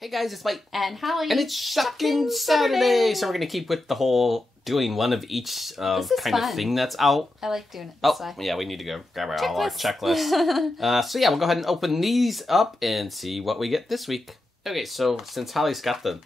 Hey guys, it's Mike. And Holly. And it's Shopkins Saturday. So we're going to keep with the whole doing one of each uh, kind fun. of thing that's out. I like doing it Oh, way. yeah, we need to go grab our all our Checklist. checklist. uh, so yeah, we'll go ahead and open these up and see what we get this week. Okay, so since Holly's got the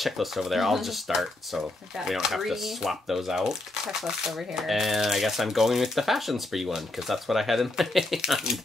checklist over there, I'll just start so we don't have to swap those out. Checklist over here. And I guess I'm going with the fashion spree one because that's what I had in my hand.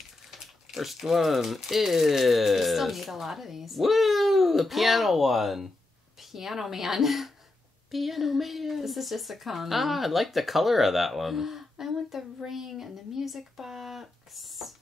First one is. we still need a lot of these. woo the piano one. Piano Man. Piano man. this is just a common. Ah, I like the color of that one. I want the ring and the music box.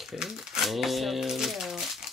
Okay, So and cute.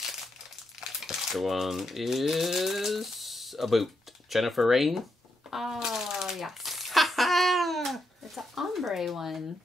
Next one is a boot. Jennifer Rain. Oh, yes. Ha ha! It's an ombre one.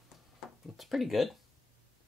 It's pretty good.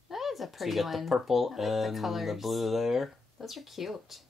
That is a So pretty you get one. the purple I like the and the, colours. blue there. Those are cute.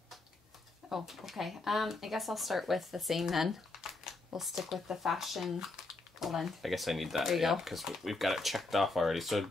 Oh, okay. Um, I guess I'll start with the same then. We'll stick with the fashion. Hold on. I guess I need that. Yeah, because we've got it checked off already. So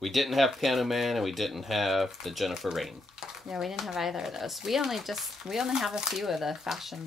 we didn't have Piano Man and we didn't have the Jennifer Rain. Yeah, we didn't have either of those. We only just we only have a few of the fashion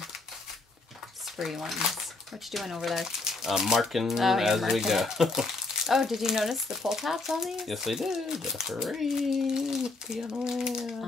spree ones. What you doing over there? I'm marking Oh, as we go. Oh, did you notice the pull tabs on these? yes, I did. Jennifer Rain, Piano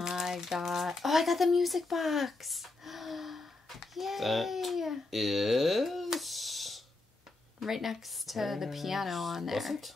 I got oh, I got the music box. Yay! is Right next to the piano on there. Was it?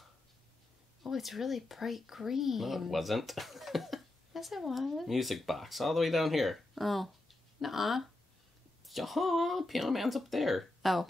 Oh, it's really bright green. No, it wasn't. Yes, it was. Music box all the way down here. Oh, nuh-uh. Yaha, Piano Man's up there. Oh,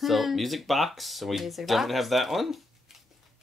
So hmm. music box, and we Music don't box. have that one.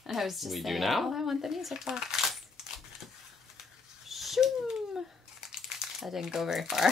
I was just We do now? Oh, I want the music box. Shoom. That didn't go very far.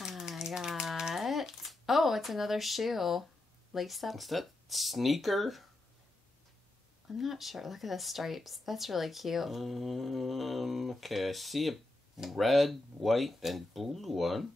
I got. Oh, it's another shoe. Lace up. Is that sneaker? I'm not sure. Look at the stripes. That's really cute. Um. Okay, I see a red, white, and blue one.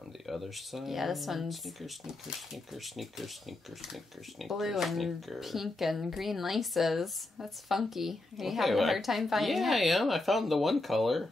On the other side. Yeah, this one's- sneaker, sneaker, sneaker, sneaker, sneaker, sneaker, sneaker, Blue and sneaker. pink and green laces. That's funky. Are you Okay, having well, a hard time finding it? Yeah, I am. I found the one color.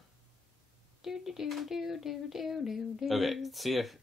Do, do, do, do, do, do, do. Okay, see if.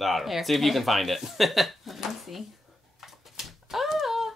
I don't know. Here. See if you can find it. Let me see. Ah!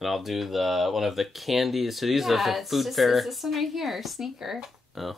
And I'll do the one of the candies. So these are yeah, for it's food just, fair. It's this one right here, sneaker. Oh.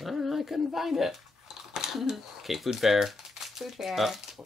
I don't know, I couldn't find it. okay, food fair. Food fair. Oh.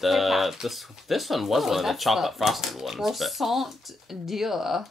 The this this one was Oh, one of the chocolate the frosted ones, but Croissant D'Or.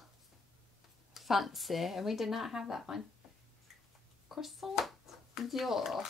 Fancy. And we did not have that one. Croissant D'Or.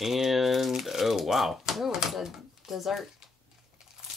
and oh wow, Oh, it's a dessert.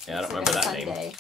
Yeah, I don't remember that name.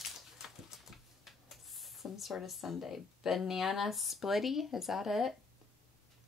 Some sort of Sunday. Banana splitty? Is that it?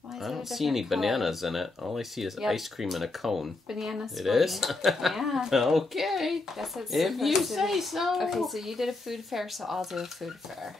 I don't see any color? bananas in it. All I see is Yep. ice cream in a cone. Banana It splitty. is. yeah. okay. If you be- say so. Okay, so you did a food fair, so I'll do a food fair.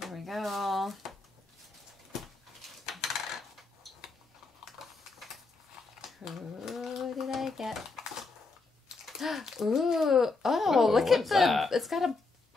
Here we go. Who did I get? Ooh, oh, Oh, look at the, that? it's got a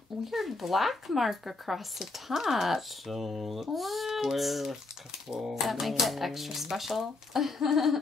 weird black mark across the top. So let's What? square a couple. Does that make it extra special?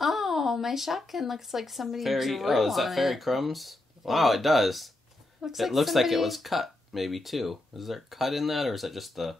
oh, my shotgun looks like somebody Fairy. drew Oh, is that fairy it. crumbs? Wow, it does. Looks It looks like it was cut, maybe too. Is there cut in that, or is that just the?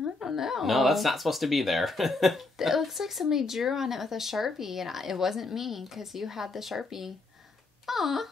I don't know. No, that's not supposed to be there. It looks like somebody drew on it with a sharpie, and it wasn't me because you had the sharpie. Aw,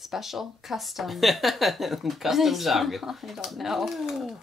special, custom. Custom jogging. I don't know.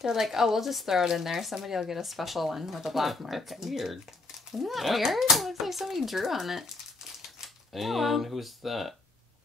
They're like, oh, we'll just throw it in there. Somebody will get a special one with a black mark. That's weird. Isn't that Yeah. weird? It looks like somebody drew on it. And wow. who's that?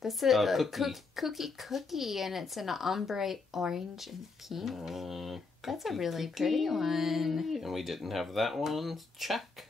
This is Uh, a cookie. cookie. cookie cookie, and it's an ombre orange and pink. Uh, That's a really cookie. pretty one. And we didn't have that one. Check.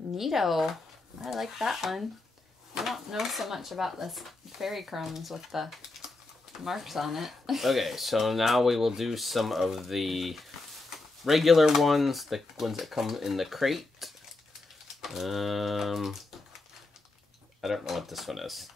Neato. I like that one. I don't know so much about this fairy crumbs with the marks on it. Okay, so now we will do some of the regular ones, the ones that come in the crate. Um, I don't know what this one is.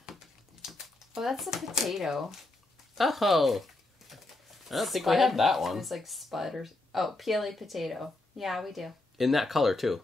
Oh, that's a potato. Oh, I don't think we have that one It's like spud or oh, Peely potato. Yeah, we do. in that color too.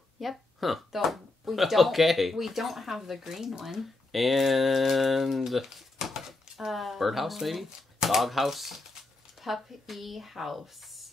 Don't we don't Okay. we don't have the green one. And Uh, birdhouse maybe, dog doghouse. Puppy house.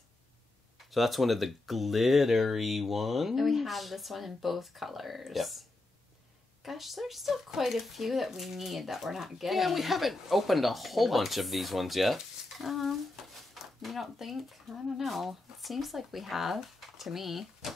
So that's one of the glittery ones. And we have this one in both colors. Yep. Gosh, there's still quite a few that we need that we're not getting. Yeah, we haven't opened a whole bunch of these ones yet. Um, you don't think? I don't know. It seems like we have, to me. It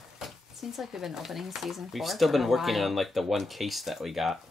seems like we've been opening season 4 We've still been working while. on like the one case that we got.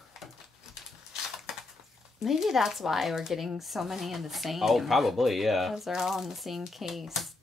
Maybe that's why we're getting so many of the same. Oh, probably, yeah. Because they're all in the same case.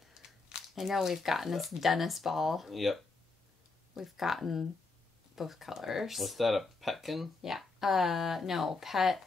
I know we've gotten this Dennis ball. Yep. We've gotten both colors. Was that a Petkin? Yeah. Uh, no, pet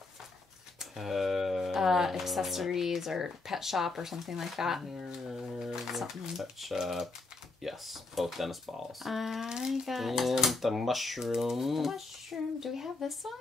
Uh, uh, accessories or pet shop or something like that. uh, Something. Pet shop. Yes, both Dennis balls. I got and the mushroom. mushroom. Do we have this one?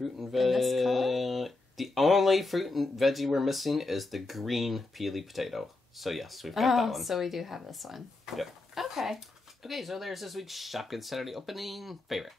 Fruit and veg. The only fruit and veggie we're missing is the green peely potato. So yes, we've got that Oh, one. so we do have this one. Yep. Okay. Okay, so there's this week's Shopkins Saturday opening favorite.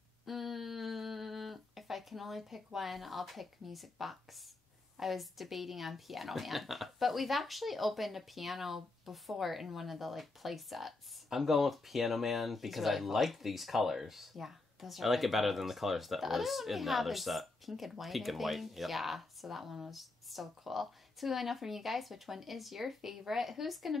Mm, if I can only pick one, I'll pick Music Box. I was debating on Piano Man, but we've actually opened a piano before in one of the like play sets. I'm going with Piano Man because really I cool. like these colors. Yeah, those. I like it better colors. than the colors that The was in the other set. pink and white. Pink and white, yep. Yeah, so that one was so cool. So we want to know from you guys which one is your favorite. Who's gonna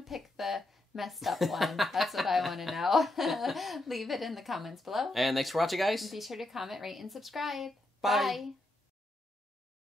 pick the messed up one? That's what I want to know. Leave it in the comments below. And thanks for watching, guys. Be sure to comment, rate, and subscribe. Bye.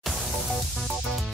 Bye.